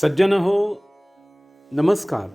सज्जन हो नमस्कार.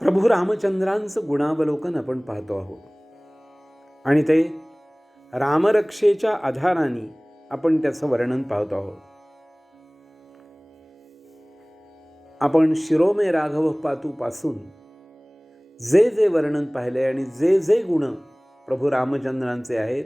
प्रभू रामचंद्रांचं गुणावलोकन आपण पाहतो आहोत. आणि ते रामरक्षेच्या आधाराने आपण त्याचं वर्णन पाहतो आहोत. आपण शिरोमे राघव पातू पासून जे जे वर्णन पाहिले आणि जे जे गुण प्रभू रामचंद्रांचे आहेत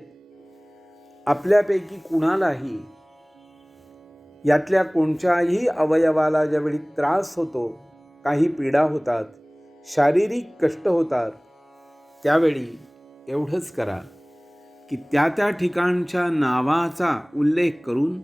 आपल्यापैकी कुणालाही यातल्या कोणत्याही अवयवाला ज्यावेळी त्रास होतो काही पीडा होतात शारीरिक कष्ट होतात त्यावेळी एवढंच करा की त्या त्या ठिकाणच्या नावाचा उल्लेख करून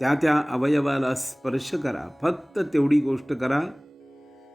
त्या त्या अवयवाला स्पर्श करा. फक्त तेवढी गोष्ट करा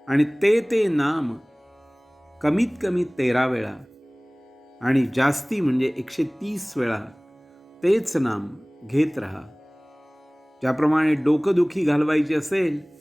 आणि ते ते नाम कमीत कमी तेरा वेळा आणि जास्ती म्हणजे एकशे तीस वेळा तेच नाम घेत राहा. ज्याप्रमाणे डोकंदुखी घालवायची असेल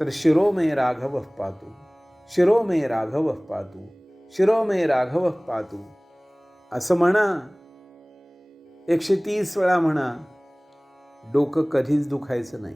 तर शिरोमे राघव पातू शिरोमे राघव पातू शिरोमे राघव पातू. असं म्हणा एकशे तीस वेळा म्हणा डोकं कधीच दुखायचं नाही.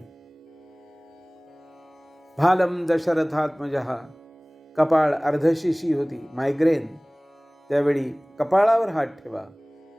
भालम दशरथात्मजहा कपाळ अर्धशिशी होती मायग्रेन त्यावेळी कपाळावर हात ठेवा.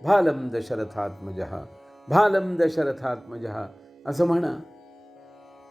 भालम दशरथात्मजहा भालम दशरथात्मजहा असं म्हणा.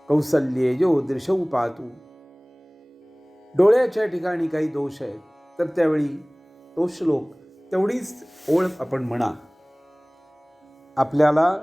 कौसल्ये जो दृशऊ पातू. डोळ्याच्या ठिकाणी काही दोष आहेत तर त्यावेळी तो श्लोक तेवढीच ओळ आपण म्हणा. आपल्याला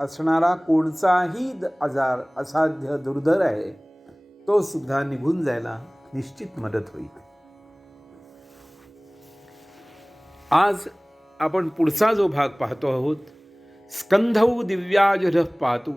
असणारा कोणताही आजार असाध्य दुर्धर आहे तो सुद्धा निघून जायला निश्चित मदत होईल. आज आपण पुढचा जो भाग पाहतो आहोत स्कंधौ दिव्याजुर पातू।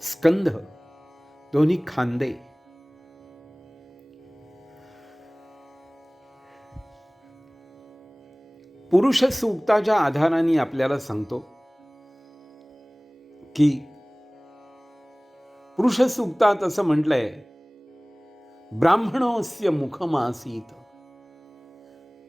स्कंध, दोन्ही खांदे। पुरुष सूक्ताच्या आधाराने आपल्याला सांगतो की पुरुष सूक्तात असं म्हटलंय ब्राह्मणोस्य मुखमासीत।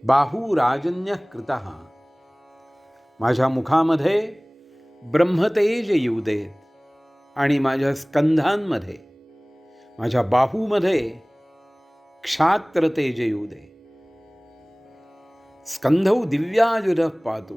बाहू राजन्य कृता। माझ्या मुखामध्ये ब्रह्मतेज येऊ देत आणि माझ्या स्कंधांमध्ये माझ्या बाहूमध्ये क्षात्र तेज येऊ दे. स्कंधौ दिव्याजुर पातू.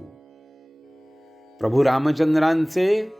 प्रभू रामचंद्रांचे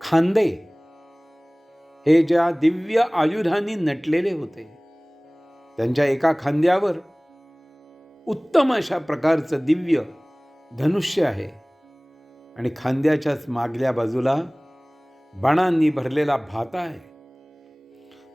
खांदे हे ज्या दिव्य आयुधांनी नटलेले होते त्यांच्या एका खांद्यावर उत्तम अशा प्रकारचं दिव्य धनुष्य आहे. आणि खांद्याच्याच मागल्या बाजूला बाणांनी भरलेला भाता आहे.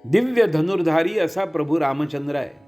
दिव्य धनुर्धारी असा प्रभू रामचंद्र आहे.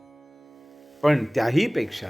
पण त्याही पेक्षा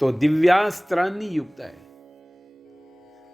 तो दिव्यास्त्रांनी युक्त आहे.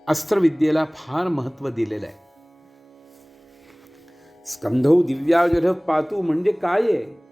अस्त्रविद्येला फार महत्त्व दिलेलं आहे. स्कंधौ दिव्याग्रह पातू म्हणजे काय आहे?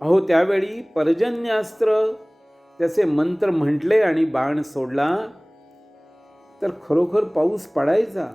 अहो त्यावेळी पर्जन्यास्त्र त्याचे मंत्र म्हटले आणि बाण सोडला तर खरोखर पाऊस पडायचा?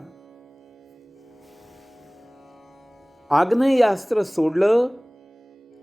आग्नेयास्त्र सोडलं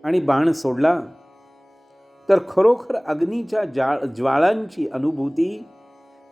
आणि बाण सोडला तर खरोखर अग्नीच्या जा ज्वाळांची अनुभूती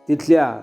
तिथल्या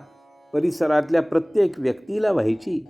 परिसरातल्या प्रत्येक व्यक्तीला व्हायची.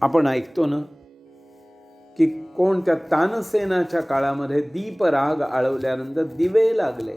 आपण ऐकतो ना? की कोणत्या तानसेनाच्या काळामध्ये दीपराग आळवल्यानंतर दिवे लागले.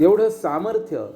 एवढं सामर्थ्य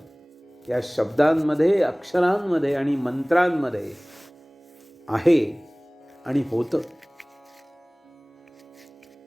या शब्दांमध्ये अक्षरांमध्ये आणि मंत्रांमध्ये आहे आणि होतं.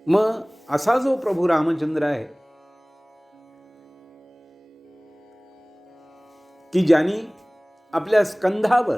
मग असा जो प्रभू रामचंद्र आहे की ज्यांनी आपल्या स्कंधावर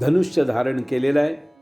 धनुष्य धारण केलेलं आहे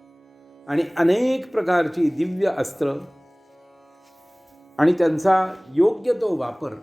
आणि अनेक प्रकारची दिव्य अस्त्र आणि त्यांचा योग्य तो वापर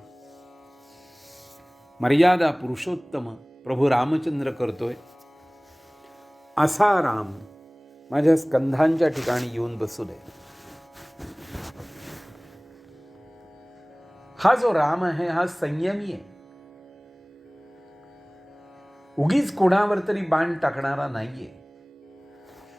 मर्यादा पुरुषोत्तम प्रभू रामचंद्र करतोय. असा राम माझ्या स्कंधांच्या ठिकाणी येऊन बसू दे. हा जो राम आहे हा संयमी आहे. उगीच कोणावर तरी बाण टाकणारा नाहीये.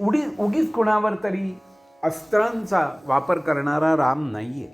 उडी उगीच कुणावर तरी अस्त्रांचा वापर करणारा राम नाहीये.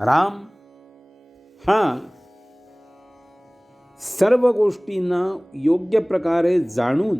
राम हा सर्व गोष्टींना योग्य प्रकारे जाणून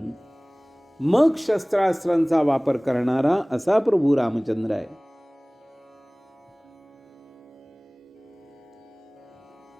मग शस्त्रास्त्रांचा वापर करणारा असा प्रभू रामचंद्र आहे.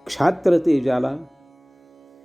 क्षात्र तेजाला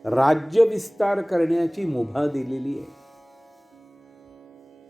राज्य विस्तार करण्याची मुभा दिलेली आहे.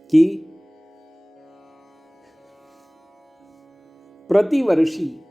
की प्रतिवर्षी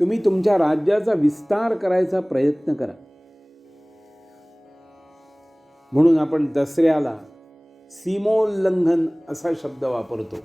तुम्ही तुमच्या राज्याचा विस्तार करायचा प्रयत्न करा. म्हणून आपण दसऱ्याला सीमोल्लंघन असा शब्द वापरतो.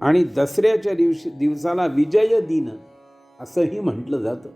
आणि दसऱ्याच्या दिवशी दिवसाला विजय दिन असंही म्हटलं जातं.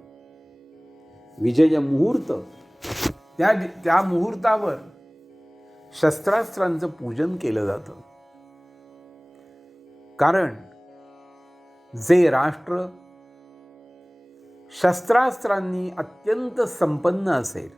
विजय मुहूर्त. त्या त्या मुहूर्तावर शस्त्रास्त्रांचं पूजन केलं जातं. कारण जे राष्ट्र शस्त्रास्त्रांनी अत्यंत संपन्न असेल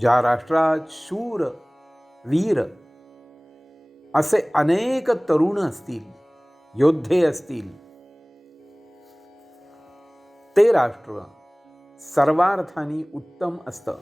ज्या राष्ट्रात शूर वीर असे अनेक तरुण असतील योद्धे असतील ते राष्ट्र सर्वार्थाने उत्तम असतं.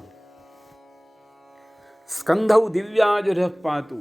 स्कंधौ दिव्याजर पातू।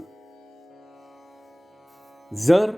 जर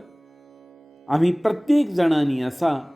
आम्ही प्रत्येक जणांनी असा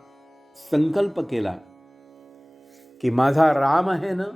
संकल्प केला की माझा राम आहे ना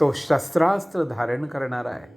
तो शस्त्रास्त्र धारण करणारा आहे.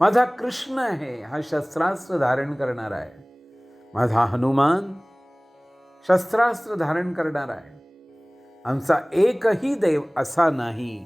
माझा कृष्ण आहे, हा शस्त्रास्त्र धारण करणारा आहे. माझा हनुमान शस्त्रास्त्र धारण करणारा आहे. आमचा एकही देव असा नाही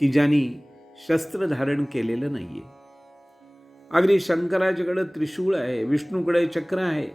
की ज्यांनी शस्त्र धारण केलेलं नाहीये. अगदी शंकराच्याकडे त्रिशूळ आहे विष्णूकडे चक्र आहे.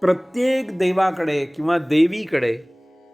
प्रत्येक देवाकडे किंवा देवीकडे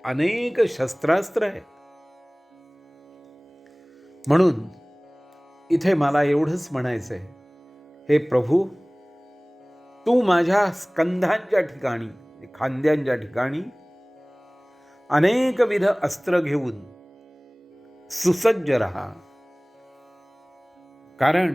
अनेक शस्त्रास्त्र आहेत. म्हणून इथे मला एवढंच म्हणायचं आहे हे प्रभू तू माझ्या स्कंधांच्या ठिकाणी खांद्यांच्या ठिकाणी अनेकविध अस्त्र घेऊन सुसज्ज रहा. कारण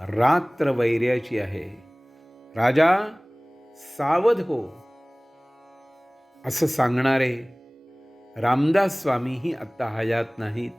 रात्र वैर्याची आहे. राजा सावध हो. असं सांगणारे रामदास स्वामीही आत्ता हयात नाहीत.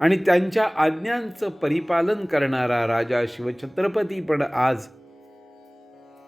आणि त्यांच्या आज्ञांचं परिपालन करणारा राजा शिवछत्रपती पण आज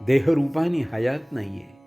देहरूपानी हयात नाहीये.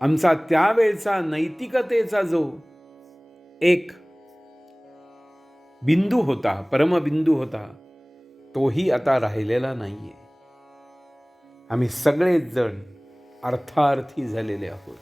आमचा त्यावेळचा नैतिकतेचा जो एक बिंदू होता परमबिंदू होता तोही आता राहिलेला नाहीये. आम्ही सगळेच जण अर्थार्थी झालेले आहोत.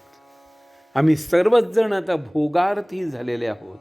आम्ही सर्वच जण आता भोगार्थी झालेले आहोत.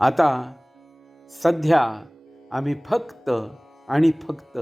आता सध्या आम्ही फक्त आणि फक्त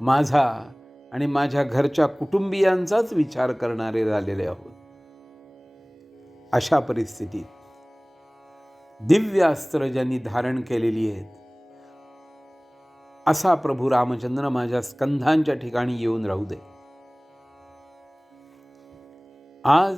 माझा आणि माझ्या घरच्या कुटुंबियांचाच विचार करणारे झालेले आहोत. अशा परिस्थितीत दिव्य अस्त्र ज्यांनी धारण केलेली आहेत. असा प्रभू रामचंद्र माझ्या स्कंधांच्या ठिकाणी येऊन राहू दे. आज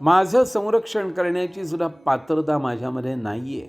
माझं संरक्षण करण्याची सुद्धा पात्रता माझ्यामध्ये नाहीये.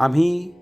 आम्ही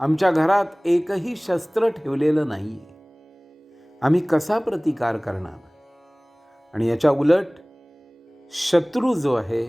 आमच्या घरात एकही शस्त्र ठेवलेलं नाही आम्ही कसा प्रतिकार करणार? आणि याच्या उलट शत्रू जो आहे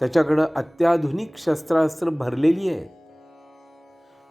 त्याच्याकडं अत्याधुनिक शस्त्रास्त्र भरलेली आहेत.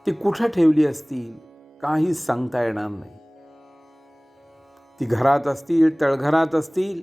ती कुठं ठेवली असतील काही सांगता येणार नाही. ती घरात असतील तळघरात असतील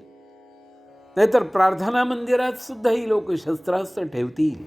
नाहीतर प्रार्थना मंदिरात सुद्धा ही लोक शस्त्रास्त्र ठेवतील.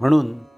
म्हणून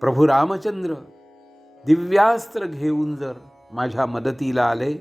प्रभू रामचंद्र दिव्यास्त्र घेऊन जर माझ्या मदतीला आले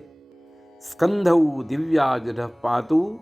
स्कंधऊ दिव्याजध पातू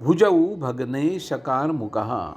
भुजऊ भगने शकार मुकहा.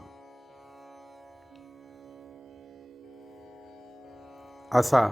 असा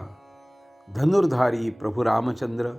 धनुर्धारी प्रभू रामचंद्र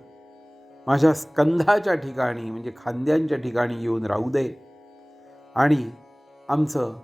माझ्या स्कंधाच्या ठिकाणी म्हणजे खांद्यांच्या ठिकाणी येऊन राहू दे आणि आमचं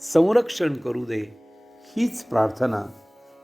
संरक्षण करू दे. हीच प्रार्थना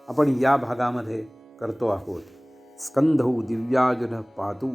आपण या भागामध्ये करतो आहोत. स्कंधौ दिव्याजन पातू।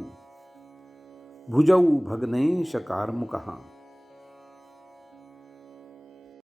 भुजौ भग्नेश कार्मुकहा